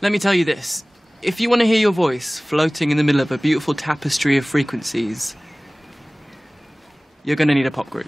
Let me tell you this. If you want to hear your voice floating in the middle of a beautiful tapestry of frequencies, you're going to need a pop group.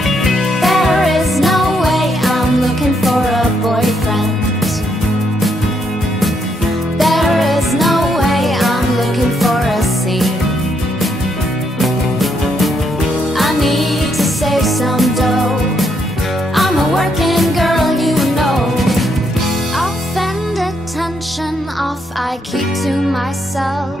Off, I keep to myself.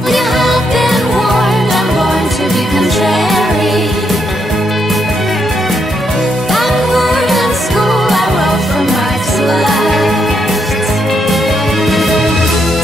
Well, you have been warned, I'm born to be contrary. Backward in school, I from right to left.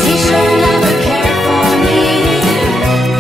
Teacher never cared for me.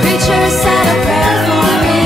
Preacher said a prayer for me.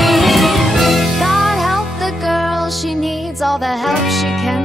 God help the girl, she needs all the help she can